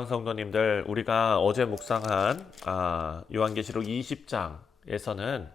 네, 사랑하는 성도님들, 우리가 어제 묵상한 아, 요한계시록 20장에서는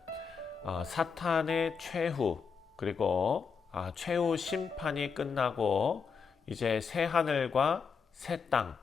아, 사탄의 최후 그리고 아, 최후 심판이 끝나고 이제 새 하늘과 새 땅,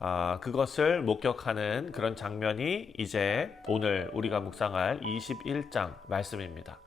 아, 그것을 목격하는 그런 장면이 이제 오늘 우리가 묵상할 21장 말씀입니다.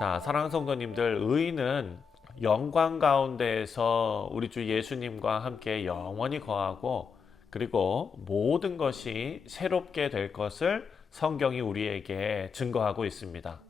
자, 사랑하는 성도님들, 의인은 영광 가운데에서 우리 주 예수님과 함께 영원히 거하고 그리고 모든 것이 새롭게 될 것을 성경이 우리에게 증거하고 있습니다.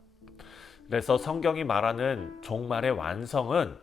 그래서 성경이 말하는 종말의 완성은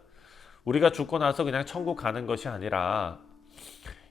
우리가 죽고 나서 그냥 천국 가는 것이 아니라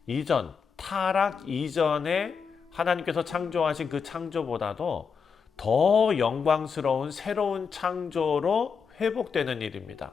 이전 타락 이전에 하나님께서 창조하신 그 창조보다도 더 영광스러운 새로운 창조로 회복되는 일입니다.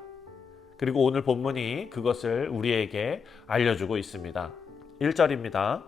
그리고 오늘 본문이 그것을 우리에게 알려주고 있습니다. 1절입니다.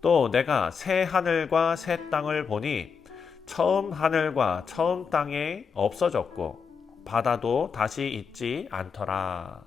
또 내가 새 하늘과 새 땅을 보니 처음 하늘과 처음 땅에 없어졌고 바다도 다시 있지 않더라.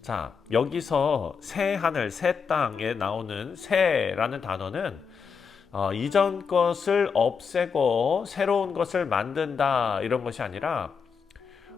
자, 여기서 새 하늘, 새 땅에 나오는 새라는 단어는 어, 이전 것을 없애고 새로운 것을 만든다 이런 것이 아니라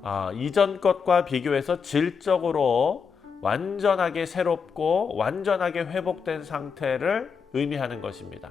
아, 이전 것과 비교해서 질적으로 완전하게 새롭고 완전하게 회복된 상태를 의미하는 것입니다.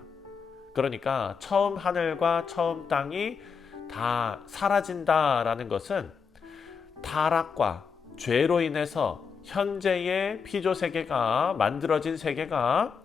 그러니까 처음 하늘과 처음 땅이 다 사라진다라는 것은 타락과 죄로 인해서 현재의 피조 세계가 만들어진 세계가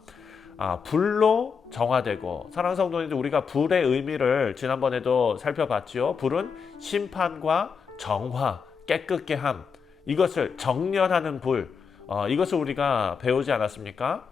아, 불로 정화되고 사랑하는 성도님들 우리가 불의 의미를 지난번에도 살펴봤지요. 불은 심판과 정화, 깨끗게 함, 이것을 정련하는 불, 어, 이것을 우리가 배우지 않았습니까?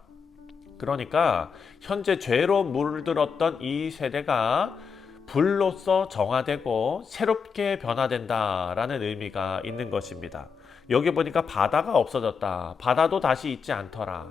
그러니까 현재 죄로 물들었던 이 세대가 불로서 정화되고 새롭게 변화된다라는 의미가 있는 것입니다. 여기 보니까 바다가 없어졌다. 바다도 다시 있지 않더라.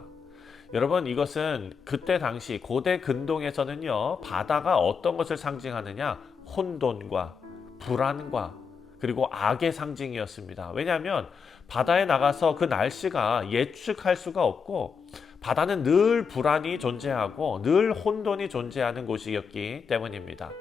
여러분 이것은 그때 당시 고대 근동에서는요 바다가 어떤 것을 상징하느냐 혼돈과 불안과 그리고 악의 상징이었습니다. 왜냐하면 바다에 나가서 그 날씨가 예측할 수가 없고 바다는 늘 불안이 존재하고 늘 혼돈이 존재하는 곳이었기 때문입니다.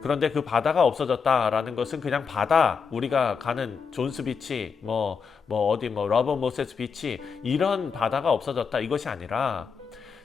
그런데 그 바다가 없어졌다라는 것은 그냥 바다 우리가 가는 존스 비치 뭐뭐 어디 뭐 러버 모세스 비치 이런 바다가 없어졌다 이것이 아니라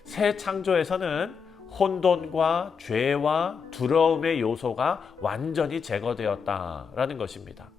새 창조에서는 혼돈과 죄와 두려움의 요소가 완전히 제거되었다라는 것입니다.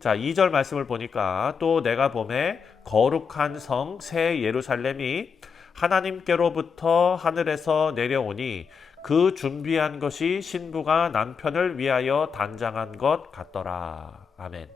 자, 2절 말씀을 보니까 또 내가 봄에 거룩한 성 새 예루살렘이 하나님께로부터 하늘에서 내려오니 그 준비한 것이 신부가 남편을 위하여 단장한 것 같더라. 아멘.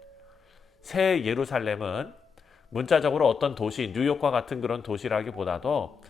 새 예루살렘은 문자적으로 어떤 도시, 뉴욕과 같은 그런 도시라기보다도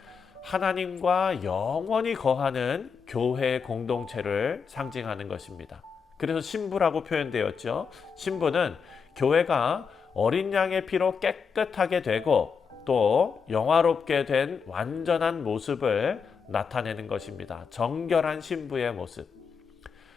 하나님과 영원히 거하는 교회 공동체를 상징하는 것입니다. 그래서 신부라고 표현되었죠. 신부는 교회가 어린 양의 피로 깨끗하게 되고 또 영화롭게 된 완전한 모습을 나타내는 것입니다. 정결한 신부의 모습.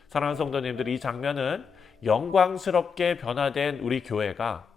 사랑하는 성도님들, 이 장면은 영광스럽게 변화된 우리 교회가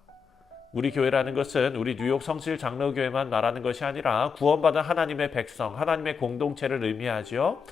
우리 교회라는 것은 우리 뉴욕 성실 장로교회만 말하는 것이 아니라 구원받은 하나님의 백성, 하나님의 공동체를 의미하죠.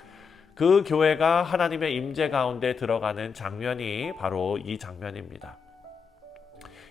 그 교회가 하나님의 임재 가운데 들어가는 장면이 바로 이 장면입니다.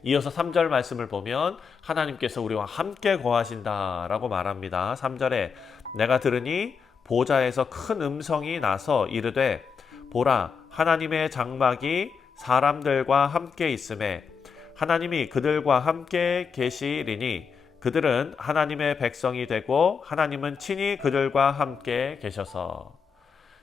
이어서 3절 말씀을 보면 하나님께서 우리와 함께 거하신다라고 말합니다. 3절에 내가 들으니 보좌에서 큰 음성이 나서 이르되 보라 하나님의 장막이 사람들과 함께 있음에 하나님이 그들과 함께 계시리니 그들은 하나님의 백성이 되고 하나님은 친히 그들과 함께 계셔서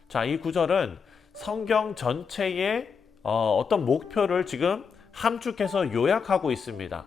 자, 이 구절은 성경 전체의 어, 어떤 목표를 지금 함축해서 요약하고 있습니다.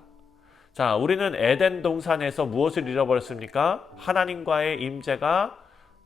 자, 우리는 에덴 동산에서 무엇을 잃어버렸습니까? 하나님과의 임재가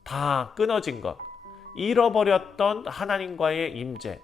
다 끊어진 것. 잃어버렸던 하나님과의 임재.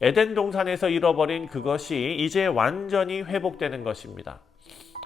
에덴 동산에서 잃어버린 그것이 이제 완전히 회복되는 것입니다.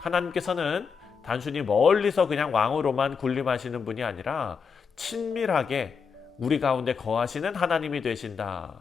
하나님께서는 단순히 멀리서 그냥 왕으로만 군림하시는 분이 아니라 친밀하게 우리 가운데 거하시는 하나님이 되신다.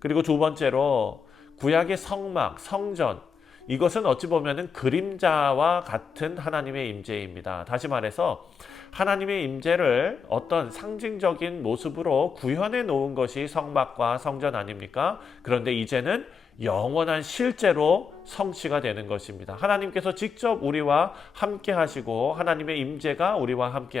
그리고 두 번째로 구약의 성막, 성전, 이것은 어찌 보면은 그림자와 같은 하나님의 임재입니다. 다시 말해서 하나님의 임재를 어떤 상징적인 모습으로 구현해 놓은 것이 성막과 성전 아닙니까? 그런데 이제는 영원한 실제로 성취가 되는 것입니다. 하나님께서 직접 우리와 함께 하시고 하나님의 임재가 우리와 함께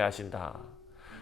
하신다.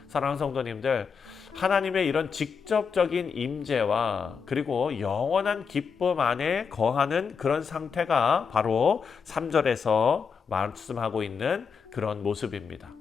사랑하는 성도님들, 하나님의 이런 직접적인 임재와 그리고 영원한 기쁨 안에 거하는 그런 상태가 바로 3절에서 말씀하고 있는 그런 모습입니다.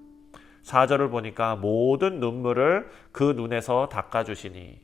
4절을 보니까 모든 눈물을 그 눈에서 닦아주시니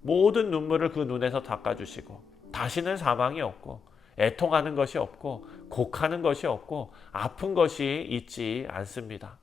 모든 눈물을 그 눈에서 닦아주시고 다시는 사망이 없고 애통하는 것이 없고 곡하는 것이 없고 아픈 것이 있지 않습니다.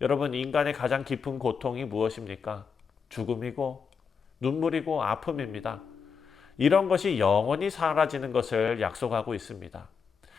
여러분 인간의 가장 깊은 고통이 무엇입니까? 죽음이고 눈물이고 아픔입니다. 이런 것이 영원히 사라지는 것을 약속하고 있습니다.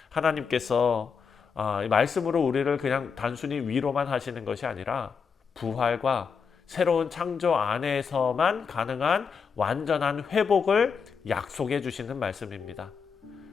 하나님께서 아, 말씀으로 우리를 그냥 단순히 위로만 하시는 것이 아니라 부활과 새로운 창조 안에서만 가능한 완전한 회복을 약속해 주시는 말씀입니다.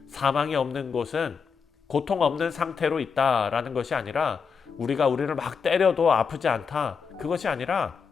사망이 없는 곳은 고통 없는 상태로 있다라는 것이 아니라 우리가 우리를 막 때려도 아프지 않다. 그것이 아니라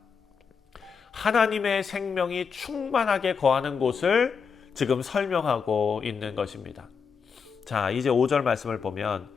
하나님의 생명이 충만하게 거하는 곳을 지금 설명하고 있는 것입니다. 자, 이제 5절 말씀을 보면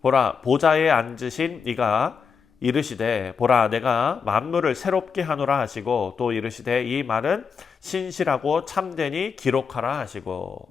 보라 보좌에 앉으신 이가 이르시되 보라 내가 만물을 새롭게 하노라 하시고 또 이르시되 이 말은 신실하고 참되니 기록하라 하시고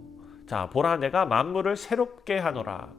자 보라 내가 만물을 새롭게 하노라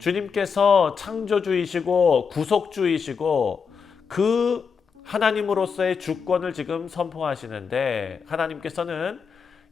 주님께서 창조주이시고 구속주이시고 그 하나님으로서의 주권을 지금 선포하시는데 하나님께서는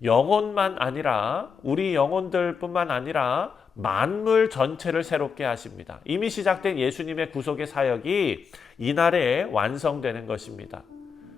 영혼만 아니라 우리 영혼들뿐만 아니라 만물 전체를 새롭게 하십니다. 이미 시작된 예수님의 구속의 사역이 이날에 완성되는 것입니다.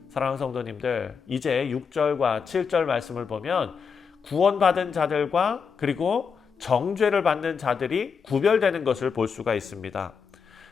사랑하는 성도님들, 이제 6절과 7절 말씀을 보면 구원받은 자들과 그리고 정죄를 받는 자들이 구별되는 것을 볼 수가 있습니다.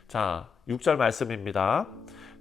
자, 6절 말씀입니다.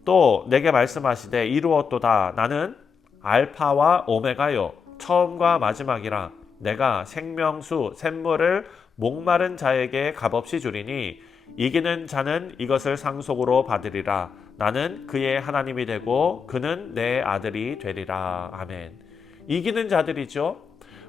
또 내게 말씀하시되 이루었도다. 나는 알파와 오메가요. 처음과 마지막이라 내가 생명수 샘물을 목마른 자에게 값없이 주리니 이기는 자는 이것을 상속으로 받으리라. 나는 그의 하나님이 되고 그는 내 아들이 되리라. 아멘. 이기는 자들이죠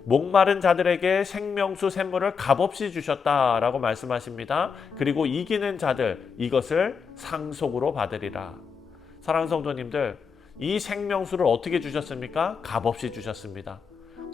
목마른 자들에게 생명수 샘물을 값없이 주셨다라고 말씀하십니다 그리고 이기는 자들 이것을 상속으로 받으리라 사랑하는 성도님들 이 생명수를 어떻게 주셨습니까? 값없이 주셨습니다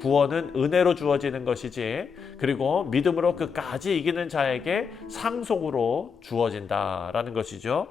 구원은 은혜로 주어지는 것이지 그리고 믿음으로 끝까지 이기는 자에게 상속으로 주어진다라는 것이죠.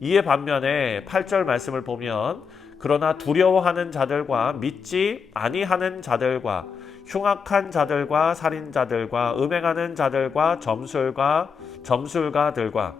이에 반면에 8절 말씀을 보면 그러나 두려워하는 자들과 믿지 아니하는 자들과 흉악한 자들과 살인자들과 음행하는 자들과 점술과 점술가들과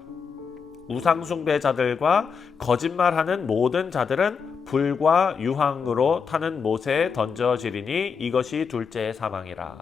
우상숭배자들과 거짓말하는 모든 자들은 불과 유황으로 타는 못에 던져지리니 이것이 둘째 사망이라.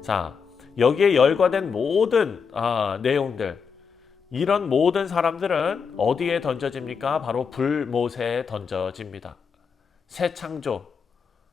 자, 여기에 열거된 모든 아, 내용들 이런 모든 사람들은 어디에 던져집니까? 바로 불못에 던져집니다. 새 창조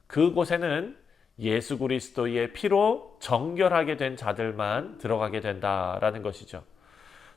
그곳에는 예수 그리스도의 피로 정결하게 된 자들만 들어가게 된다라는 것이죠.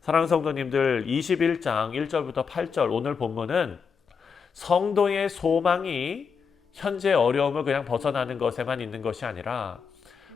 사랑하는 성도님들 21장 1절부터 8절 오늘 본문은 성도의 소망이 현재 어려움을 그냥 벗어나는 것에만 있는 것이 아니라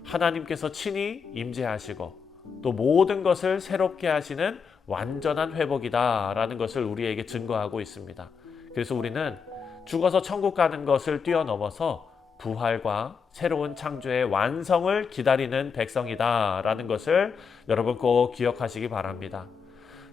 하나님께서 친히 임재하시고 또 모든 것을 새롭게 하시는 완전한 회복이다라는 것을 우리에게 증거하고 있습니다. 그래서 우리는 죽어서 천국 가는 것을 뛰어넘어서 부활과 새로운 창조의 완성을 기다리는 백성이다라는 것을 여러분 꼭 기억하시기 바랍니다.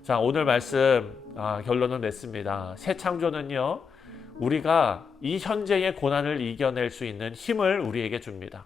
자, 오늘 말씀 아, 결론을 냈습니다. 새 창조는요, 우리가 이 현재의 고난을 이겨낼 수 있는 힘을 우리에게 줍니다.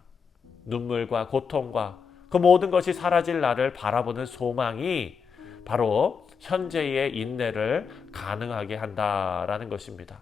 눈물과 고통과 그 모든 것이 사라질 날을 바라보는 소망이 바로 현재의 인내를 가능하게 한다라는 것입니다.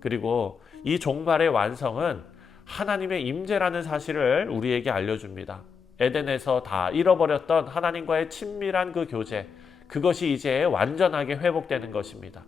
그리고 이 종말의 완성은 하나님의 임재라는 사실을 우리에게 알려줍니다. 에덴에서 다 잃어버렸던 하나님과의 친밀한 그 교제, 그것이 이제 완전하게 회복되는 것입니다.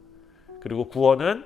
그리고 구원은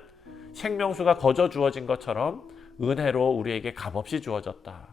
생명수가 거저 주어진 것처럼 은혜로 우리에게 값없이 주어졌다.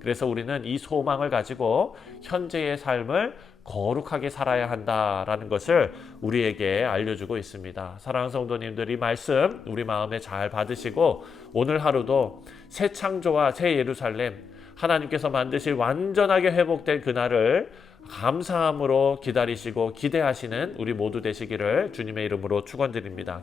그래서 우리는 이 소망을 가지고 현재의 삶을 거룩하게 살아야 한다라는 것을 우리에게 알려주고 있습니다. 사랑하는 성도님들 이 말씀 우리 마음에 잘 받으시고 오늘 하루도 새 창조와 새 예루살렘 하나님께서 만드실 완전하게 회복된 그날을 감사함으로 기다리시고 기대하시는 우리 모두 되시기를 주님의 이름으로 축원드립니다.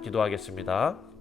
기도하겠습니다.